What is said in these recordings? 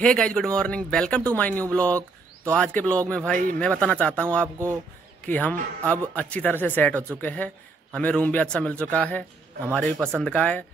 Hey guys good morning welcome to my new blog तो आज के ब्लॉग में भाई, मैं बताना चाहता हूँ आपको कि हम अब अच्छी तरह से सेट हो चुके हैं। हमें रूम भी अच्छा मिल चुका है, हमारे भी पसंद का है।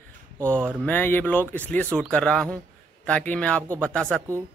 और मैं ये ब्लॉग इसलिए शूट कर रहा हूँ ताकि मैं आपको बता सकूँ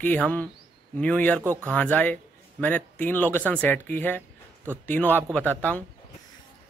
कि हम न्यू ईयर को कहाँ जाए। मैंने तीन लोकेशन सेट की है तो तीनों आपको बताता हूँ।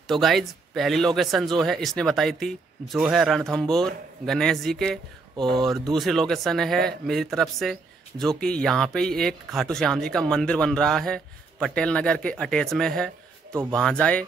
तो गाइज़ पहली लोकेशन जो है, इसने बताई थी, जो है रणथम्बोर गणेश जी के। और दूसरी लोकेशन है मेरी तरफ़ से, जो कि यहाँ पे ही एक खाटू श्याम जी का मंदिर बन रहा है। पटेल नगर के अटैच में है तो वहाँ जाए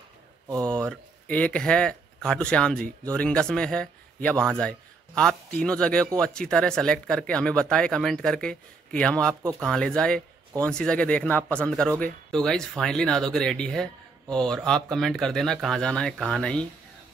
और एक है खाटू श्याम जी, जो रिंगस में है, या वहाँ जाए। आप तीनों जगह को अच्छी तरह सेलेक्ट करके हमें बताएँ कमेंट करके कि हम आपको कहाँ ले जाए, कौन सी जगह देखना आप पसंद करोगे। तो गाइज़ फाइनली ना दोगे रेडी है और आप कमेंट कर देना कहाँ जाना है, कहाँ नहीं।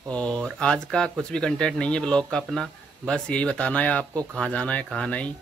और आज का कुछ भी कंटेंट नहीं है ब्लॉग का अपना बस यही बताना है आपको, कहाँ जाना है, कहाँ नहीं।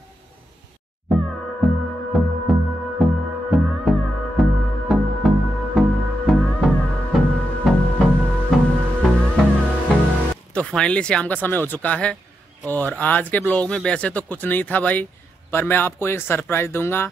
तो फाइनली शाम का समय हो चुका है, और आज के ब्लॉग में वैसे तो कुछ नहीं था भाई, पर मैं आपको एक सरप्राइज़ दूँगा,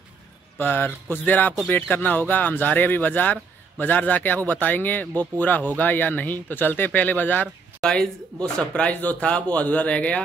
पर कुछ देर आपको वेट करना होगा। हम जा रहे हैं अभी बाज़ार बाज़ार जाके आपको बताएँगे वो पूरा होगा या नहीं। तो चलते पहले बाज़ार। गाइज़ वो सरप्राइज़ जो था, वो अधूरा रह गया।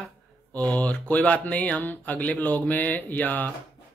और कोई बात नहीं, हम अगले ब्लॉग में या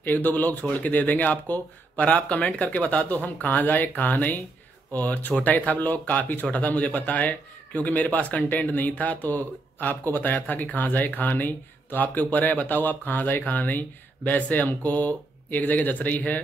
एक दो ब्लॉग छोड़ के दे देंगे आपको। पर आप कमेंट करके बता दो, हम कहाँ जाए, कहाँ नहीं। और छोटा ही था ब्लॉग काफ़ी छोटा था, मुझे पता है। क्योंकि मेरे पास कंटेंट नहीं था तो आपको बताया था कि कहाँ जाए, कहाँ नहीं। तो आपके ऊपर है, बताओ आप कहाँ जाए, कहाँ नहीं। वैसे हमको एक जगह जच रही है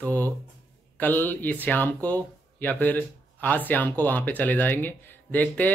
तो कल ये शाम को या फिर आज शाम को वहाँ पे चले जाएँगे। देखते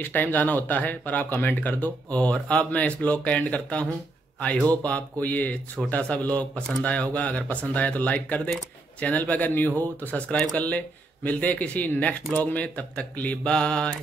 किस टाइम जाना होता है, पर आप कमेंट कर दो। और अब मैं इस ब्लॉग का एंड करता हूँ। आई होप आपको ये छोटा सा ब्लॉग पसंद आया होगा। अगर पसंद आया तो लाइक कर दे। चैनल पर अगर न्यू हो तो सब्सक्राइब कर ले। मिलते हैं किसी नेक्स्ट ब्लॉग में। तब तक के लिए बाय